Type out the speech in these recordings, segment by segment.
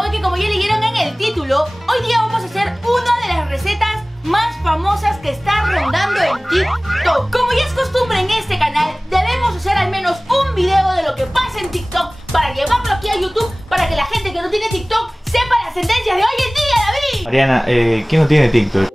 hoy que como ya leyeron en el título, hoy día vamos a hacer una de las recetas más famosas que está rondando en TikTok. Como ya es costumbre en este canal, debemos hacer al menos un video de lo que pasa en TikTok para llevarlo aquí a YouTube para que la gente que no tiene TikTok sepa las tendencias de hoy en día, David. Mariana, eh, ¿quién no tiene TikTok?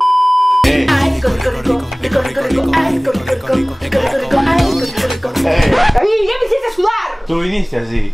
David, ya me hiciste sudar. Tú viniste así.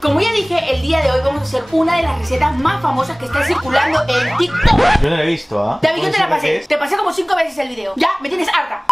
Como ya dije, el día de hoy vamos a hacer una de las recetas más famosas que está circulando en TikTok. Yo no la he visto, ¿ah? David, yo te la ¿Puedes decirme qué pasé. Te pasé como cinco veces el video. Ya, me tienes harta.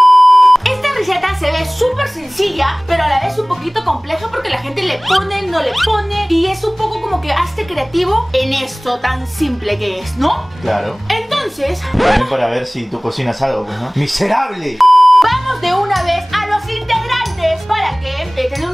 Esta receta se ve súper sencilla, pero a la vez un poquito compleja porque la gente le pone, no le pone. Y es un poco como que hazte creativo en esto tan simple que es, ¿no? Claro. Entonces, También para ver si tú cocinas algo, pues, ¿no? ¡Miserable! vamos de una vez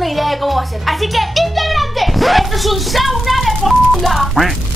idea de cómo va a ser. Así que, integrantes, esto es un sauna de p***.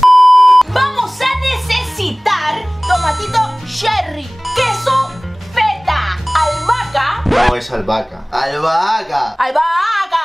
Vamos a necesitar tomatito cherry, queso feta, albahaca, No, es albahaca. ¡Albahaca! albahaca,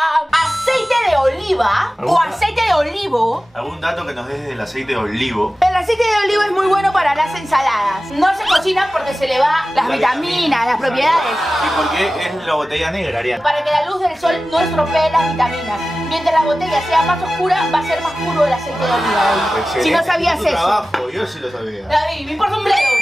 oliva o aceite de olivo. ¿Algún dato que nos des del aceite de olivo? El aceite de olivo es muy bueno para las ensaladas. No se cocina porque se le va las La vitaminas, las propiedades. ¿Y por qué es la botella negra, Ariana? Para que la luz del sol no estropee las vitaminas. Mientras la botella sea más oscura, va a ser más puro el aceite de oliva. David. Si no sabías tu eso. trabajo, yo sí lo sabía. David, importa un bledo.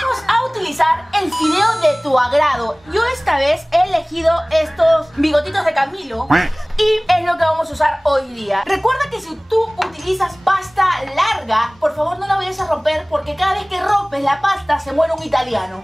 Vamos a utilizar el fideo de tu agrado. Yo esta vez he elegido estos bigotitos de Camilo. Y es lo que vamos a usar hoy día. Recuerda que si tú utilizas pasta larga, por favor no la vayas a romper porque cada vez que rompes la pasta se muere un italiano.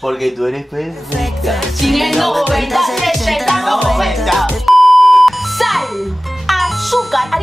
Porque tú eres perfecta. Sin el 90, 60, 90.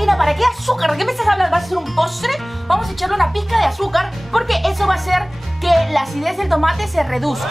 Harina, ¿para qué azúcar? ¿De qué me estás hablando? ¿Vas a hacer un postre? Vamos a echarle una pizca de azúcar porque eso va a hacer que la acidez del tomate se reduzca.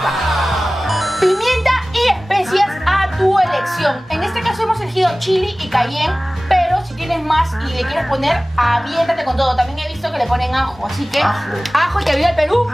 Pimienta y especias a tu elección. En este caso hemos elegido chili y cayenne, pero si tienes más y le quieres poner, aviéntate con todo. También he visto que le ponen ajo, así que Ajo. ajo y que viva el Perú.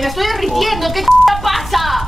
Me estoy derritiendo, ¿qué pasa?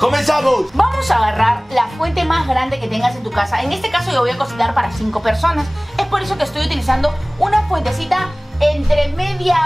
¡Comenzamos! Vamos a agarrar fuente más grande que tengas en tu casa. En este caso yo voy a cocinar para 5 personas. Es por eso que estoy utilizando una fuentecita entre media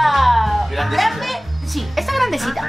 grande. Sí, esta grandecita.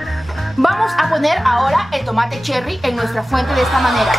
Vamos a poner ahora el tomate cherry en nuestra fuente de esta manera.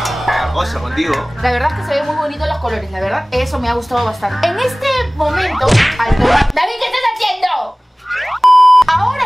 Cosa contigo. La verdad es que se ven muy bonitos los colores, la verdad, eso me ha gustado bastante. En este momento, al. David, ¿qué estás haciendo?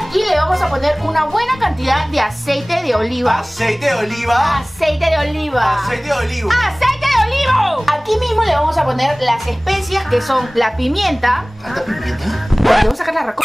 Aquí le vamos a poner una buena cantidad de aceite de oliva. Aceite de oliva. Aceite de oliva. Aceite de olivo. ¡Aceite de olivo! Aquí mismo le vamos a poner las especias que son la pimienta. ¿Tanta pimienta? Le vamos a sacar la raco.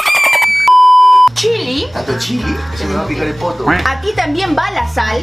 Chili. ¿Tanto chili? Se me va a picar el poto. Aquí también va la sal.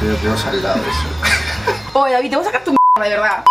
Se me quedó salado eso. Oye, David, te voy a sacar tu mierda, de verdad.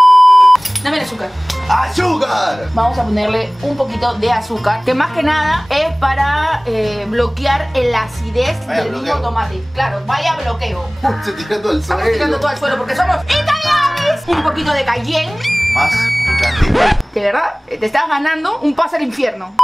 Dame el azúcar. ¡Azúcar! Vamos a ponerle un poquito de azúcar, que más que nada es para eh, bloquear la acidez Vaya del mismo tomate. Claro, vaya bloqueo. Estoy tirando al Estamos tirando suelo. todo al suelo porque somos italianos. Un poquito de cayenne. Más picante. De verdad, te estás ganando un pase al infierno.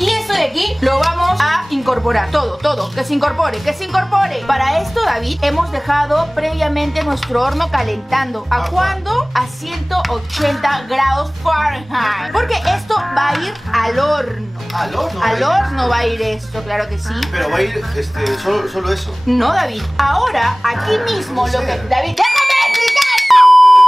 Y esto de aquí lo vamos a incorporar. Todo, todo. Que se incorpore, que se incorpore. Para esto, David, hemos dejado previamente nuestro horno calentando. ¿A cuándo? A 180 grados Fahrenheit. Porque esto va a ir al horno. Al horno. Al horno va a ir esto, claro que sí. Pero va a ir este, solo, solo eso. No, David. Ahora, aquí mismo, lo que. David, explicar.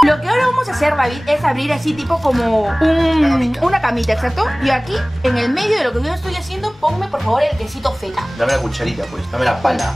Lo que ahora vamos a hacer, David, es abrir así, tipo como un- Una camita. una camita, exacto. Y aquí, en el medio de lo que yo estoy haciendo, ponme por favor el quesito feta. Dame la cucharita, pues. Dame la pala.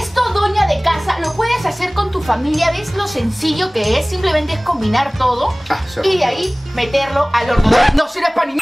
Esto, doña de casa, lo puedes hacer con tu familia. ¿Ves lo sencillo que es? Simplemente es combinar todo Ah, y de ahí meterlo al horno. No sirve para ni.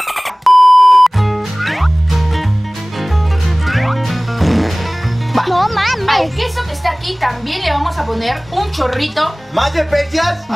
Al queso que está aquí también le vamos a poner un chorrito ¿Más especias? de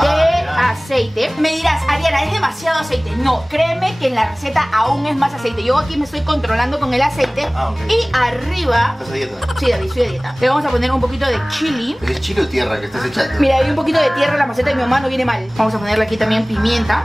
Ah, aceite. Me dirás, Ariana, es demasiado aceite. No, créeme que en la receta aún es más aceite. Yo aquí me estoy controlando con el aceite. Ah, ok. Y arriba. ¿Estás a dieta? Sí, David, estoy a dieta. Le vamos a poner un poquito de chili. ¿Es chile o tierra que estás echando? Mira, hay un poquito de tierra en la maceta de mi mamá, no viene mal. Vamos a ponerle aquí también pimienta.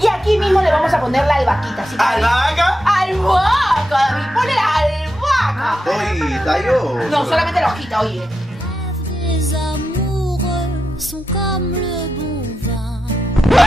Y aquí mismo le vamos a poner la albahaquita. Así que, ¡Albahaca! ¡Albahaca, David! Tallo No, solamente la hojita, oye.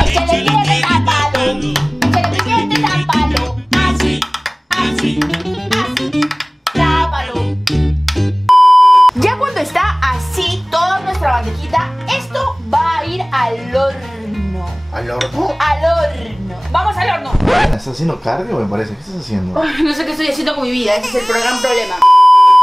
Se le viene se le viene así, así, ¿Estás haciendo cardio me parece? ¿Qué estás haciendo? Ay, No sé qué estoy haciendo con mi vida, ese es el gran problema.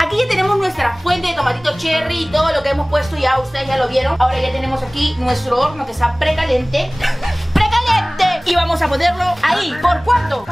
Aquí ya tenemos nuestra fuente de tomatito cherry y todo lo que hemos puesto ya, ustedes ya lo vieron. Ahora ya tenemos aquí nuestro horno que está precaliente. ¡Precaliente! Y vamos a ponerlo ahí. ¿Por cuánto?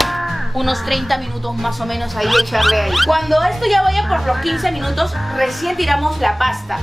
Unos 30 minutos más o menos ahí, echarle ahí. Cuando esto ya vaya por los 15 minutos, recién tiramos la pasta.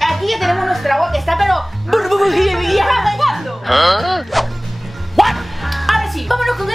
Aquí ya tenemos nuestra agua que está pero vámonos con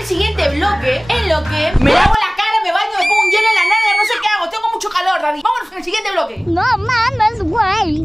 el siguiente bloque en lo que me lavo la cara, me baño, me pongo un hielo en la nalga, no sé qué hago, tengo mucho calor, David. Vámonos con el siguiente bloque. No mames, güey.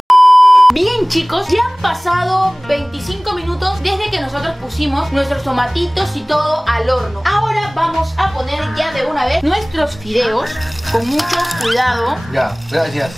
Bien chicos, ya han pasado 25 minutos desde que nosotros pusimos nuestros tomatitos y todo al horno. Ahora vamos a poner ya de una vez nuestros fideos con mucho cuidado. Ya, gracias.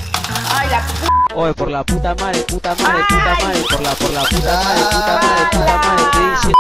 Ay, la p Oye, por la puta madre, puta madre, puta madre, por la, por la puta madre, puta madre, puta madre, te dice.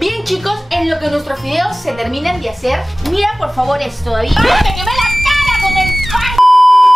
Bien chicos, en lo que nuestros fideos se terminan de hacer, mira por favor esto, David. ¡Ay, me quemé la cara con el pan!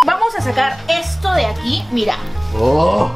Vamos a sacar esto de aquí, mira. Oh,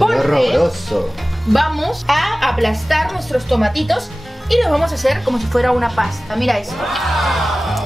horroroso. Vamos a aplastar nuestros tomatitos y los vamos a hacer como si fuera una pasta. Mira esto.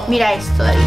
Mira esto, David.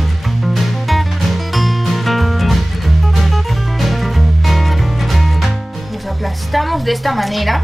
Los aplastamos de esta manera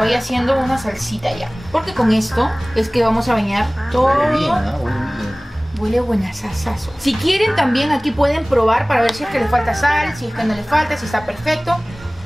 vaya haciendo una salsita ya. Porque con esto es que vamos a bañar todo. Huele bien, ¿ah? Huele bien. Huele buenasasazo. Si quieren también aquí pueden probar para ver si es que le falta sal, si es que no le falta, si está perfecto.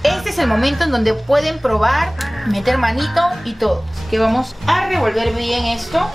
Este es el momento en donde pueden probar, meter manito y todo. Así que vamos a revolver bien esto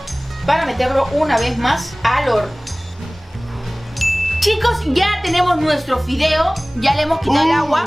para meterlo una vez más al horno. Chicos, ya tenemos nuestro fideo, ya le hemos quitado el Uh, agua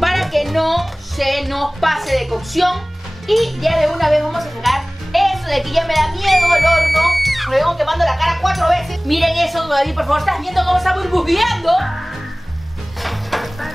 para que no se nos pase de cocción. Y ya de una vez vamos a sacar eso de aquí, ya me da miedo el horno. Me vengo quemando la cara cuatro veces. Miren eso, David, por favor, estás viendo cómo está burbujeando.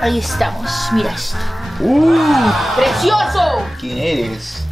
Ahí estamos, mira esto. Uh, ¡Precioso! ¿quién eres?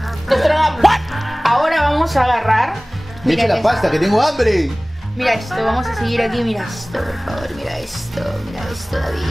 Ahora vamos a agarrar. Me echa Mira la pasta, que tengo hambre. Mira esto, vamos a seguir aquí, mira esto, por favor, mira esto, mira esto, David.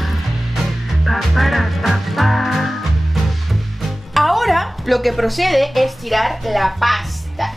Lo que procede es tirar la pasta.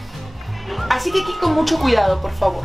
Así que aquí con mucho cuidado, por favor.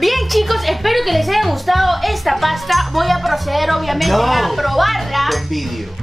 Bien chicos, espero que les haya gustado esta pasta. Voy a proceder obviamente No. a probarla.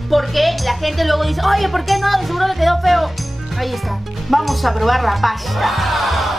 Porque la gente luego dice, oye, ¿por qué no? De seguro le quedó feo. Ahí está. Vamos a probar la pasta.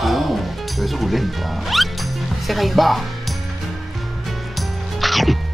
Uh, se ve suculenta. Se cayó. Va.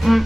Mm.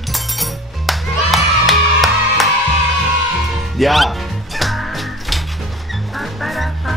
Ya.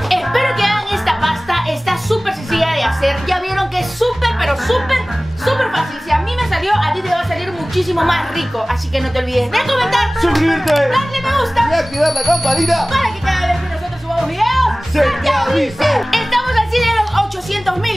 Espero que hagan esta pasta. Está súper sencilla de hacer. Ya vieron que es súper, pero súper, súper fácil. Si a mí me salió, a ti te va a salir muchísimo más rico. Así que no te olvides de comentar, Suscribirte. darle me gusta Y activar la campanita. para que cada vez que nosotros subamos videos Se te avise. Estamos así de los 800 mil.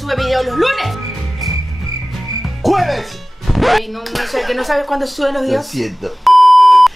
Sube videos los lunes. Jueves. Ay, no, no sé, que no sabes cuándo suben los Lo videos. siento.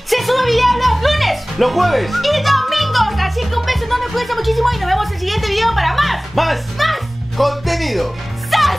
Se sube videos los lunes Los jueves. y domingos. Así que un beso enorme, cuídense muchísimo y nos vemos en el siguiente video para más, Más más, contenido. ¡Sas!